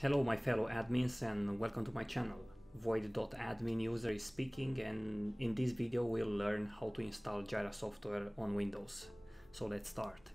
Hello my fellow admins and welcome to my channel. Void.admin user is speaking and in this video we'll learn how to install Jira software on Windows. So let's start.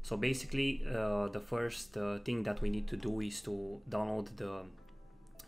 So basically uh, the first uh, thing that we need to do is to download the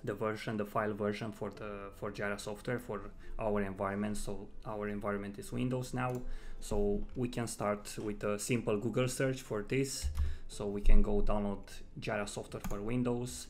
the version, the file version for the for Jira software for our environment. So our environment is Windows now. So we can start with a simple Google search for this. So we can go download Jira software for Windows.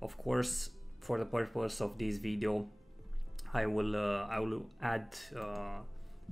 Of course, for the purpose of this video, I will uh, I will add uh,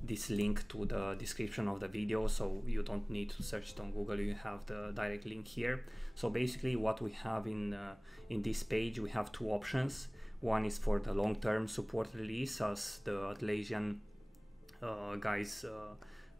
this link to the description of the video. So you don't need to search it on Google. You have the direct link here. So basically what we have in uh, in this page we have two options. One is for the long-term support release as the Atlassian uh, guys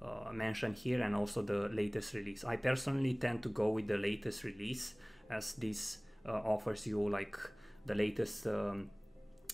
uh, mentioned here and also the latest release. I personally tend to go with the latest release as this uh, offers you like the latest um,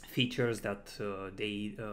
features that uh, they uh,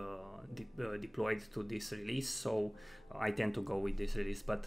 de uh, deployed to this release. So I tend to go with this release. But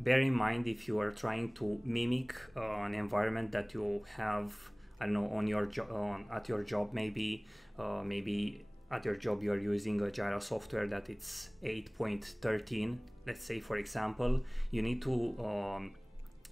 bear in mind if you are trying to mimic an environment that you have I don't know on your job at your job maybe maybe at your job you are using a Jira software that it's 8.13 let's say for example you need to um,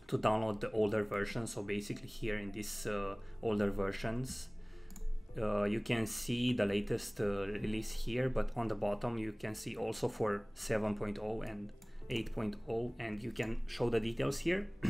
to download the older version. So basically here in this uh, older versions uh, you can see the latest uh, release here but on the bottom you can see also for 7.0 and 8.0 and you can show the details here.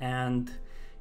And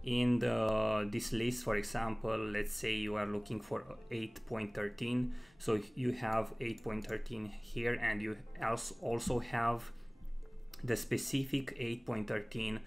in the, this list for example let's say you are looking for 8.13 so you have 8.13 here and you also have the specific 8.13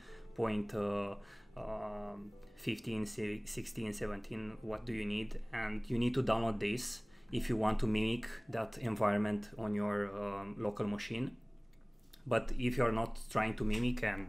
uh, um, 15 16 17 what do you need? And you need to download this if you want to mimic that environment on your um, local machine. But if you're not trying to mimic and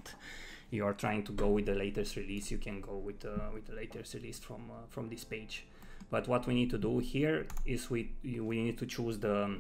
you are trying to go with the latest release you can go with uh, with the latest release from uh, from this page. But what we need to do here is we we need to choose the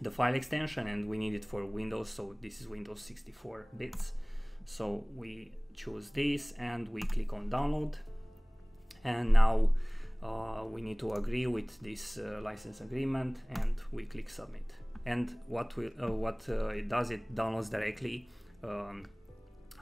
the file extension and we need it for Windows. So this is Windows 64 bits. So we choose this and we click on download. And now uh, we need to agree with this uh, license agreement and we click submit. And what we uh, what uh, it does it downloads directly um,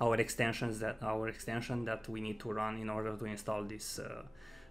our extensions that our extension that we need to run in order to install this uh,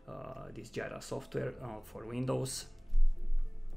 uh, this Jira software for Windows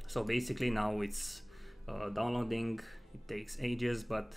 so basically now it's downloading it takes ages but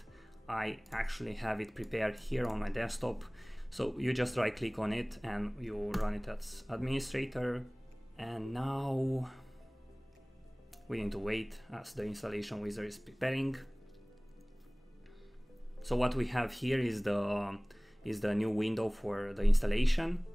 I actually have it prepared here on my desktop. So you just right click on it and you run it as administrator. And now we need to wait as the installation wizard is preparing. So what we have here is the is the new window for the installation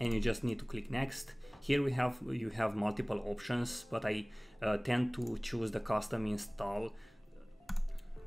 and you just need to click next. Here we have you have multiple options, but I uh, tend to choose the custom install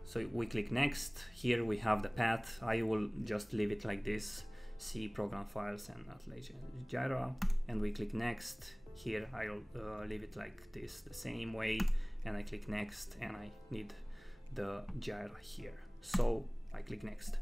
so we click next. Here we have the path. I will just leave it like this. C program files and Atlassian Jira. And we click next. Here I'll uh, leave it like this the same way. And I click next and I need the Jira here. So I click next.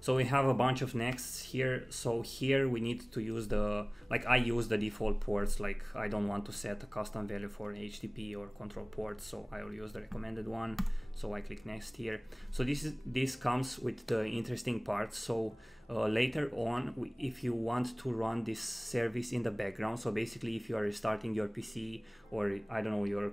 So we have a bunch of nexts here. So here we need to use the, like I use the default ports, like I don't want to set a custom value for HTTP or control port. So I will use the recommended one. So I click next here. So this is this comes with the interesting part. So uh, later on, if you want to run this service in the background, so basically if you are restarting your PC or I don't know, you're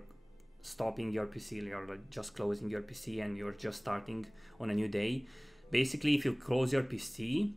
stopping your PC or just closing your PC and you're just starting on a new day, basically if you close your PC,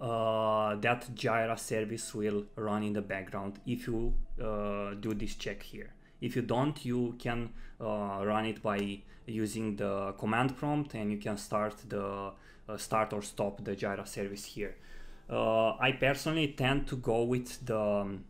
uh, that Jira service will run in the background if you uh, do this check here. If you don't, you can uh, run it by using the command prompt and you can start the uh, start or stop the Jira service here. Uh, I personally tend to go with the, um,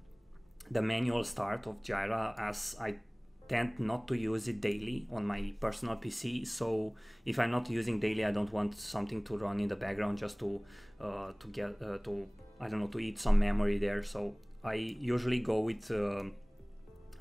the manual start of Jira as I tend not to use it daily on my personal PC. So if I'm not using daily, I don't want something to run in the background just to uh, to get uh, to I don't know to eat some memory there. So I usually go with uh,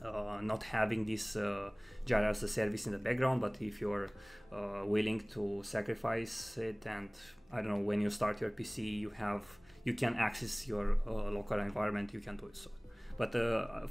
uh not having this uh, as a service in the background. But if you're uh, willing to sacrifice it, and I don't know when you start your PC, you have you can access your uh, local environment, you can do it so. But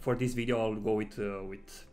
for this video, I'll go with with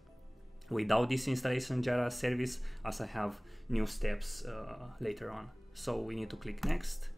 without this installation Jira service, as I have new steps uh, later on. So we need to click next,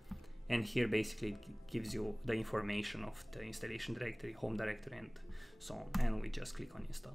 and here basically it gives you the information of the installation directory, home directory, and so on. And we just click on install.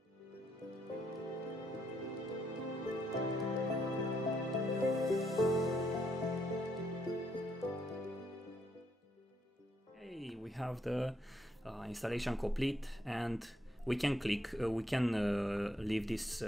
Hey, we have the uh, installation complete and we can click, uh, we can uh, leave this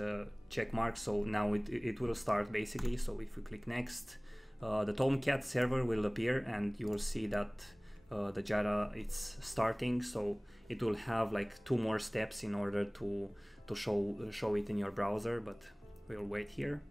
check mark. So now it, it will start basically. So if we click next, the Tomcat server will appear and you will see that the Jira it's starting. So it will have like two more steps in order to to show show it in your browser, but we'll wait here.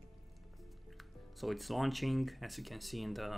So it's launching, as you can see in the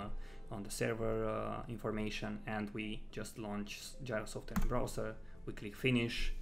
on the server uh, information and we just launch Jira Software browser. We click finish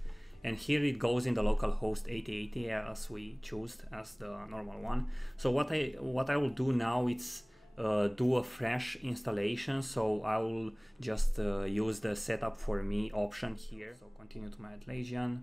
and here it goes in the local host 8080 as we choose as the normal one. So what I what I will do now is uh, do a fresh installation. So I will just uh, use the setup for me option here. So continue to my Atlassian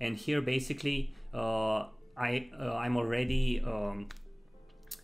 and here basically uh, I uh, I'm already um,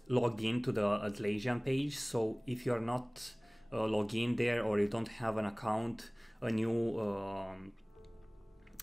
logged into the Atlassian page. So if you're not uh, logged in there or you don't have an account, a new um,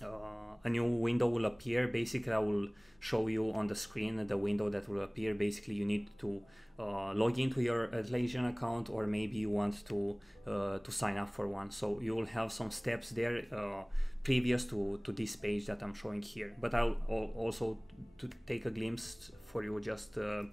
uh, a new window will appear. Basically, I will show you on the screen the window that will appear. Basically, you need to uh, log into your Atlassian account, or maybe you want to uh, to sign up for one. So you will have some steps there uh, previous to to this page that I'm showing here. But I'll, I'll also to take a glimpse for you just uh,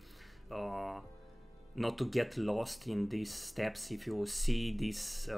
uh, not to get lost in these steps if you see this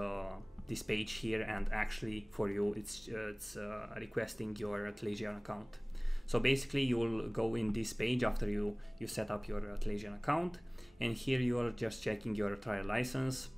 this page here and actually for you it's uh, it's uh, requesting your Atlassian account so basically you will go in this page after you you set up your Atlassian account and here you are just checking your trial license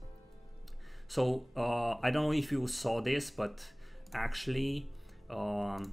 so uh, I don't know if you saw this but actually um,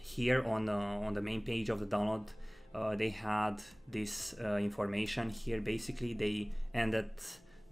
here on on the main page of the download uh, they had this uh, information here. Basically, they ended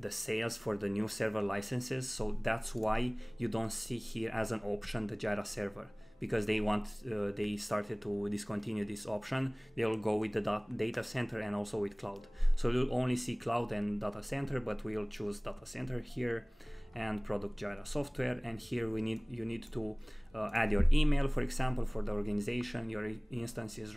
the sales for the new server licenses. So that's why you don't see here as an option the Jira server because they want uh, they started to discontinue this option. They'll go with the data center and also with cloud. So you'll only see cloud and data center, but we'll choose data center here and product Jira software. And here we need you need to uh, add your email, for example, for the organization. Your instance is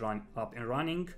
run up and running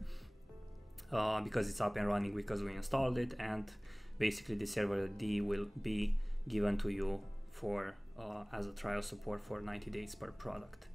uh, because it's up and running because we installed it, and basically the server ID will be given to you for uh, as a trial support for 90 days per product.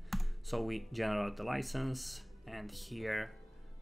So we generate the license, and here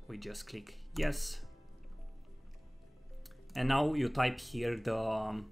we just click yes. And now you type here the um,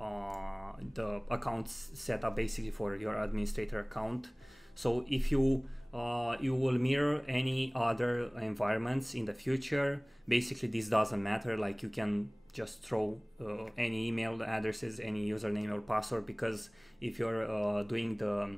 uh, the accounts set up basically for your administrator account. So if you uh, you will mirror any other environments in the future, basically this doesn't matter. Like you can just throw uh, any email addresses, any username or password because if you're uh, doing the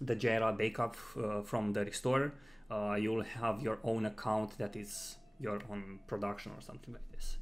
the Jira backup uh, from the restore, uh, you'll have your own account that is your own production or something like this.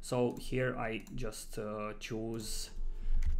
So here I just uh, choose,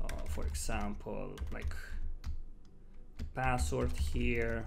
uh, for example, like password here.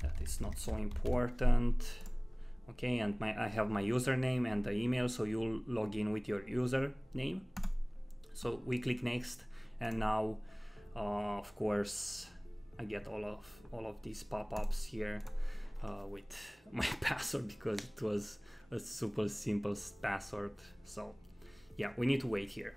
That is not so important. Okay, and my I have my username and the email, so you'll log in with your username. So we click next, and now, uh, of course, I get all of all of these pop-ups here uh, with my password because it was a super simple password. So yeah, we need to wait here.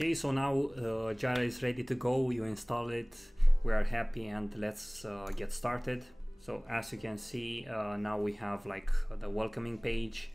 Okay, so now uh, Jira is ready to go. You install it. We are happy and let's uh, get started. So as you can see, uh, now we have like the welcoming page.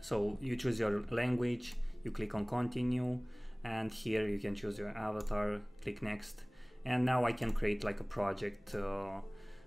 So you choose your language, you click on continue, and here you can choose your avatar, click next. And now I can create like a project, uh,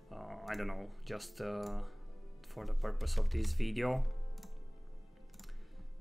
uh, I don't know, just uh, for the purpose of this video.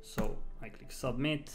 So I click submit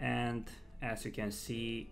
and as you can see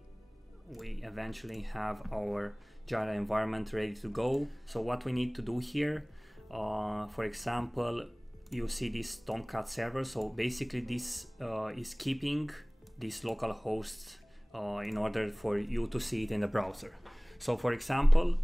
we eventually have our Jira environment ready to go. So what we need to do here, uh, for example, you see this Tomcat server. So basically this uh, is keeping this local host uh, in order for you to see it in the browser. So for example,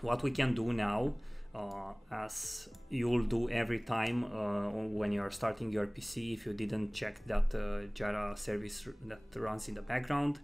what we can do now, uh, as you'll do every time uh, when you're starting your PC, if you didn't check that uh, Jira service that runs in the background.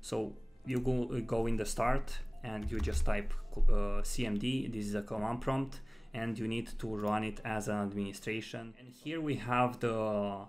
So you go, go in the start and you just type uh, cmd, this is a command prompt, and you need to run it as an administration. And here we have the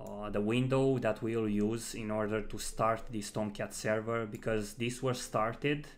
uh, the window that we'll use in order to start this Tomcat server because this was started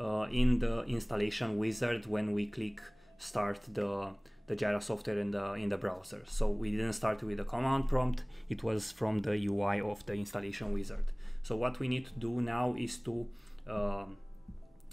uh, in the installation wizard when we click start the the Jira software in the in the browser. So we didn't start with the command prompt; it was from the UI of the installation wizard. So what we need to do now is to um,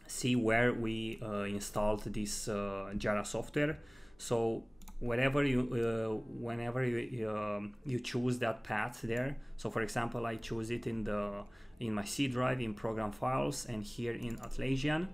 see where we uh, installed this uh, Jira software. So wherever you, uh, whenever you, um, you choose that path there. So for example, I choose it in the in my C drive in program files and here in Atlassian.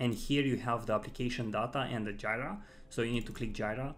And here you have the application data and the Jira. So you need to click Jira.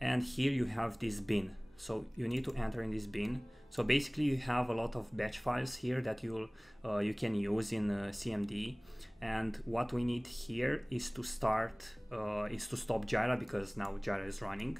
And here you have this bin. So you need to enter in this bin. So basically you have a lot of batch files here that you'll, uh, you can use in uh, CMD. And what we need here is to start, uh, is to stop Jira because now Jira is running.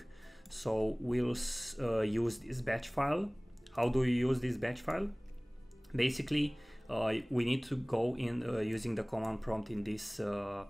So we'll uh, use this batch file. How do you use this batch file? Basically, uh, we need to go in uh, using the command prompt in this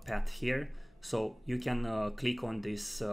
path here. So you can click on this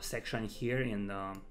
section here in um,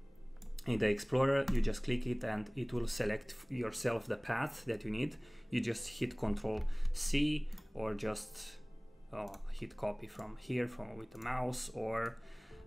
in the Explorer, you just click it and it will select yourself the path that you need. You just hit Control C or just uh, hit copy from here from with the mouse or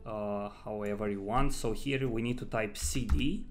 uh, however you want. So here we need to type CD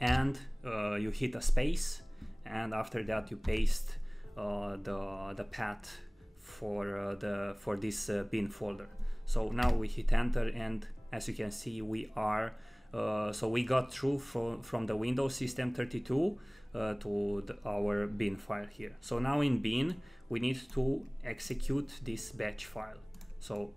and uh, you hit a space and after that you paste uh, the, the path for, uh, the, for this uh, bin folder. So now we hit enter and as you can see we are uh, so we got through from, from the Windows System 32 uh, to the, our bin file here. So now in bin, we need to execute this batch file. So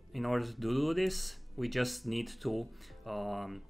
in order to do this, we just need to, um,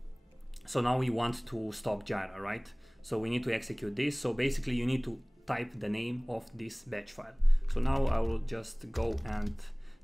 so now we want to stop Jira, right? So we need to execute this. So basically you need to type the name of this batch file. So now I will just go and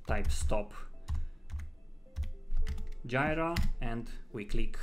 type stop Jira and we click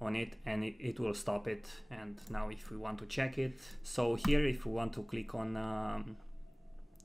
on it and it, it, will stop it. And now if we want to check it so here if we want to click on um,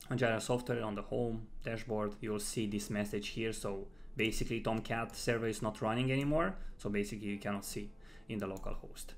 on Jira software on the home dashboard you'll see this message here. So basically Tomcat server is not running anymore. So basically you cannot see in the local host.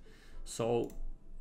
So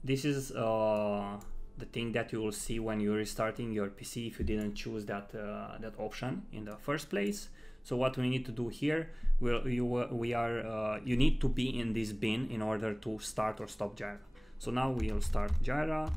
this is uh, the thing that you will see when you're restarting your PC if you didn't choose that uh, that option in the first place so what we need to do here, we'll, you, we are, uh, you need to be in this bin in order to start or stop Jira. So now we'll start Jira,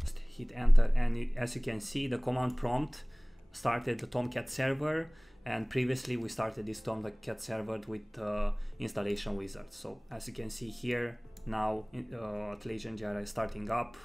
just hit enter, and as you can see, the command prompt started the Tomcat server, and previously we started this Tomcat server with uh, installation wizard. So as you can see here, now uh, Atlassian Jira is starting up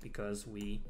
because we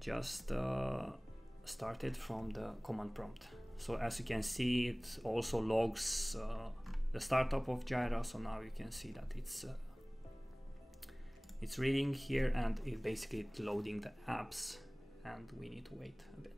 just uh, started from the command prompt. So as you can see, it also logs uh, the startup of Jira. So now you can see that it's uh, it's reading here and it basically loading the apps and we need to wait a bit.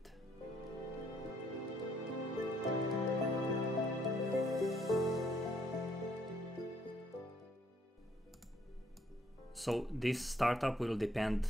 So this startup will depend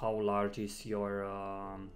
how large is your um,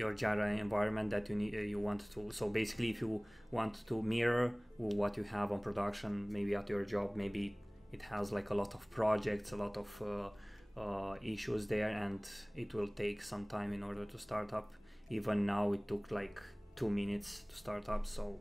your Jira environment that you need you want to. So basically, if you want to mirror what you have on production, maybe at your job, maybe it has like a lot of projects, a lot of uh, uh, issues there, and it will take some time in order to start up. Even now, it took like two minutes to start up. So,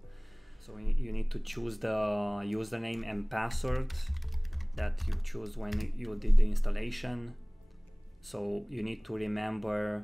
so you need to choose the username and password that you choose when you did the installation. So you need to remember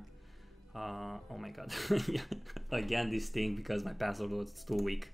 uh, oh my god. Again this thing because my password was too weak.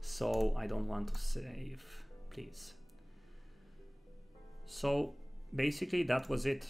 So I don't want to save please. So basically that was it.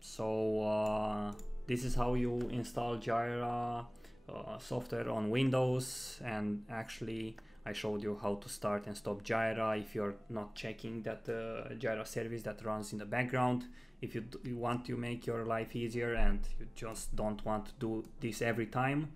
So uh, this is how you install Jira uh, software on Windows and actually I showed you how to start and stop Jira if you're not checking that uh, Jira service that runs in the background. If you, you want to make your life easier and you just don't want to do this every time,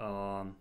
um,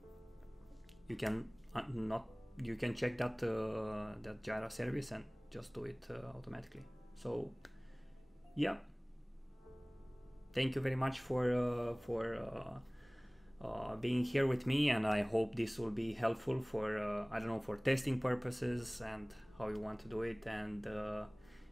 you can uh, not you can check that uh, that Jira service and just do it uh, automatically. So yeah, thank you very much for uh, for uh, uh, being here with me, and I hope this will be helpful for I don't know for testing purposes and how you want to do it. And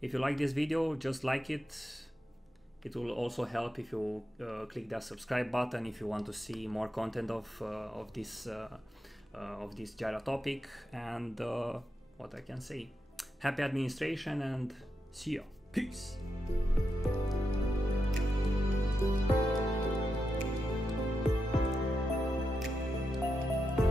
if you like this video, just like it. It will also help if you click that subscribe button if you want to see more content of of this uh, of this Jira topic and uh, what I can say. Happy administration and see ya. Peace.